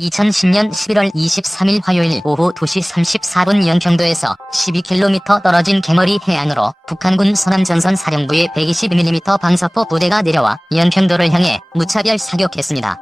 2010년 11월 23일 화요일 오후 2시 34분 연평도에서 12km 떨어진 개머리 해안으로 북한군 서남전선 사령부의 120mm 방사포 부대가 내려와 연평도를 향해 무차별 사격했습니다.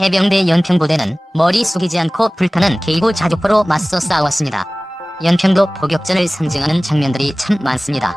해병대 연평부대는 머리 숙이지 않고 불타는 K9 자주포로 맞서 싸웠습니다. 연평도 포격전을 상징하는 장면들이 참 많습니다.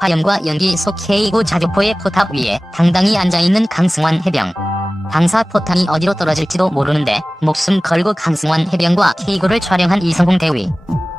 화염과 연기 속 K9 자주포의 포탑 위에 당당히 앉아있는 강승환 해병. 방사포탄이 어디로 떨어질지도 모르는데 목숨 걸고 강승환 해병과 K9를 촬영한 이성공 대위.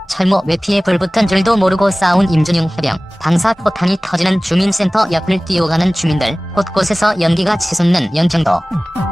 철모 외피에 불붙은 줄도 모르고 싸운 임준용 해병. 방사포탄이 터지는 주민센터 옆을 뛰어가는 주민들. 곳곳에서 연기가 치솟는 연평도.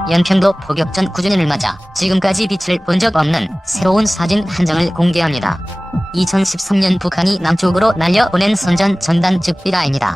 연평도 포격전 9주년을 맞아 지금까지 빛을 본 적 없는 새로운 사진 한 장을 공개합니다. 2013년 북한이 남쪽으로 날려보낸 선전 전단 즉 비라입니다.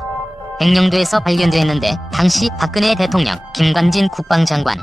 백령도에서 발견됐는데 당시 박근혜 대통령, 김관진 국방장관,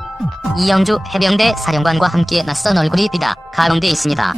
이영주 해병대 사령관과 함께 낯선 얼굴이 비다 가공돼 있습니다.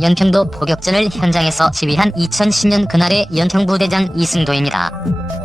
연평도 포격전을 현장에서 지휘한 2010년 그날의 연평부대장 이승도입니다.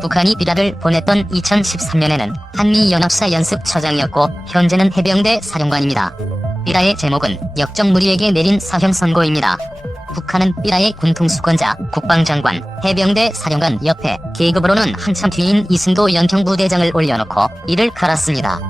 북한이 비라를 보냈던 2013년에는 한미연합사 연습처장이었고 현재는 해병대 사령관입니다. 비라의 제목은 역적 무리에게 내린 사형 선고입니다. 북한은 삐라의 군통수권자, 국방장관, 해병대 사령관 옆에 계급으로는 한참 뒤인 이승도 연평부대장을 올려놓고 이를 갈았습니다.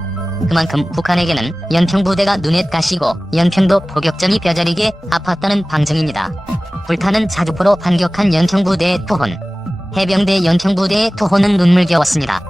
그만큼 북한에게는 연평부대가 눈에 가시고 연평도 포격전이 뼈저리게 아팠다는 방증입니다. 불타는 자주포로 반격한 연평부대의 투혼. 해병대 연평부대의 투혼은 눈물겨웠습니다.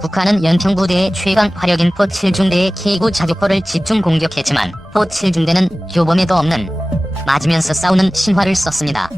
북한은 연평부대의 최강 화력인 포 7중대의 K9 자주포를 집중 공격했지만 포 7중대는 교범에도 없는 맞으면서 싸우는 신화를 썼습니다.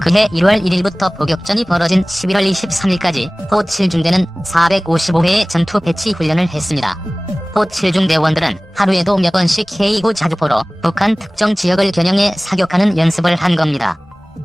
그해 1월 1일부터 포격전이 벌어진 11월 23일까지 포 7중대는 455회의 전투 배치 훈련을 했습니다. 포 7중대원들은 하루에도 몇 번씩 K9 자주포로 북한 특정 지역을 겨냥해 사격하는 연습을 한 겁니다.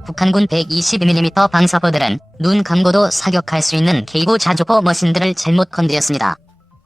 북한군 120mm 방사포들은 눈 감고도 사격할 수 있는 K9 자주포 머신들을 잘못 건드렸습니다.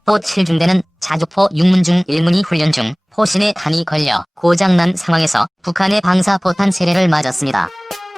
포 7중대는 자주포 6문 중 1문이 훈련 중 포신에 탄이 걸려 고장난 상황에서 북한의 방사포탄 세례를 맞았습니다.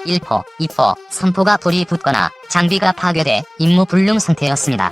1포, 2포, 3포가 불이 붙거나 장비가 파괴돼 임무 불능 상태였습니다.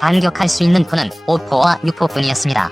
반격할 수 있는 포는 5포와 6포뿐이었습니다.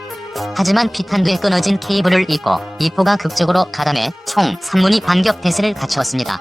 하지만 피탄두에 끊어진 케이블을 잇고 2포가 극적으로 가담해 총 3문이 반격 대세를 갖추었습니다.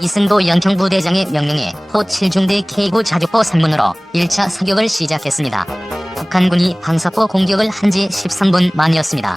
이승도 연평부대장의 명령에 포 7중대 K9 자주포 3문으로 1차 사격을 시작했습니다. 북한군이 방사포 공격을 한 지 13분 만이었습니다.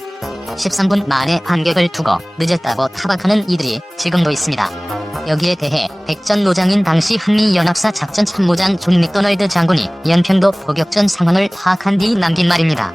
13분 만에 반격을 두고 늦었다고 타박하는 이들이 지금도 있습니다. 여기에 대해 백전 노장인 당시 한미연합사 작전 참모장 존 맥도널드 장군이 연평도 포격전 상황을 파악한 뒤 남긴 말입니다.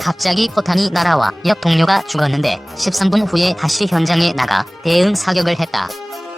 갑자기 포탄이 날아와 옆 동료가 죽었는데 13분 후에 다시 현장에 나가 대응 사격을 했다.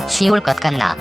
쉬울 것 같나.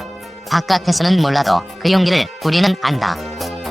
바깥에서는 몰라도 그 용기를 우리는 안다.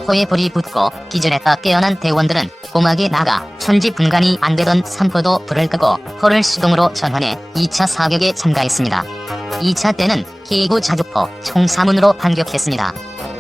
코에 불이 붙고 기절했다 깨어난 대원들은 고막에 나가 천지 분간이 안 되던 산포도 불을 끄고 포를 수동으로 전환해 2차 사격에 참가했습니다. 2차 때는 K9 자주포 총 4문으로 반격했습니다.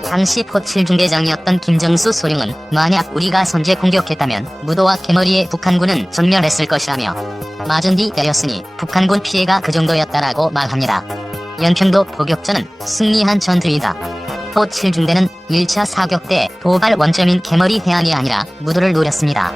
당시 포 7중대장이었던 김정수 소령은 만약 우리가 선제 공격했다면 무도와 개머리의 북한군은 전멸했을 것이라며 맞은 뒤 때렸으니 북한군 피해가 그 정도였다라고 말합니다. 연평도 포격전은 승리한 전투이다. 포 7중대는 1차 사격 때 도발 원점인 개머리 해안이 아니라 무도를 노렸습니다.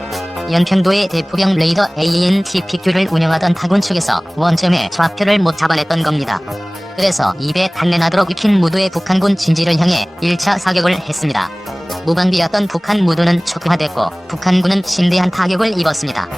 연평도의 대포병 레이더 ANTPQ를 운영하던 타군 측에서 원점에 좌표를 못 잡아냈던 겁니다. 그래서 입에 단내나도록 익힌 무도의 북한군 진지를 향해 1차 사격을 했습니다. 무방비였던 북한 무도는 촉화됐고 북한군은 심대한 타격을 입었습니다.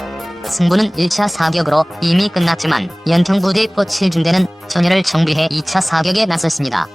승부는 1차 사격으로 이미 끝났지만 연평부대 포 7중대는 전열을 정비해 2차 사격에 나섰습니다.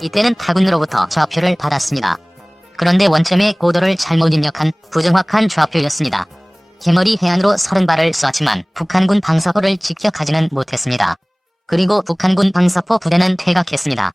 이때는 타군으로부터 좌표를 받았습니다. 그런데 원점의 고도를 잘못 입력한 부정확한 좌표였습니다. 개머리 해안으로 30발을 쐈지만 북한군 방사포를 직격하지는 못했습니다. 그리고 북한군 방사포 부대는 퇴각했습니다.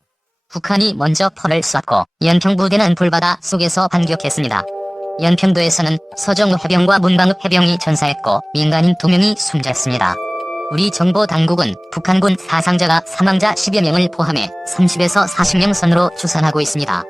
북한이 먼저 포를 쐈고 연평 부대는 불바다 속에서 반격했습니다. 연평도에서는 서정우 해병과 문방읍 해병이 전사했고 민간인 2명이 숨졌습니다. 우리 정보 당국은 북한군 사상자가 사망자 10여 명을 포함해 30에서 40명 선으로 추산하고 있습니다.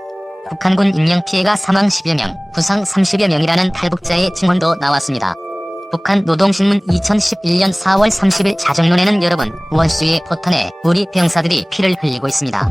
북한군 인명 피해가 사망 10여 명, 부상 30여 명이라는 탈북자의 증언도 나왔습니다. 북한 노동신문 2011년 4월 30일 자정론에는 여러분 원수의 포탄에 우리 병사들이 피를 흘리고 있습니다.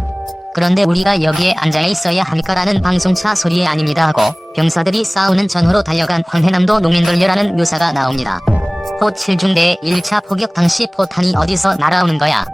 그런데 우리가 여기에 앉아 있어야 할까라는 방송차 소리에 아닙니다 하고 병사들이 싸우는 전후로 달려간 황해남도 농민돌려라는 묘사가 나옵니다. 포 7중대의 1차 포격 당시 포탄이 어디서 날아오는 거야?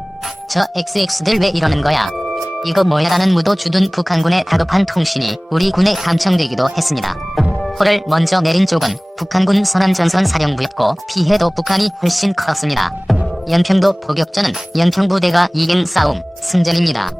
저 XX들 왜 이러는 거야? 이거 뭐야 라는 무도 주둔 북한군의 다급한 통신이 우리 군에 감청되기도 했습니다. 포를 먼저 내린 쪽은 북한군 서남전선 사령부였고 피해도 북한이 훨씬 컸습니다. 연평도 포격전은 연평부대가 이긴 싸움, 승전입니다.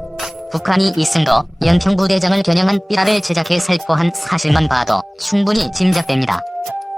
북한이 이승도 연평부대장을 겨냥한 삐라를 제작해 살포한 사실만 봐도 충분히 짐작됩니다.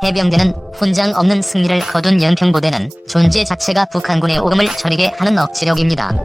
해병대는 훈장 없는 승리를 거둔 연평부대는 존재 자체가 북한군의 오금을 저리게 하는 억지력입니다.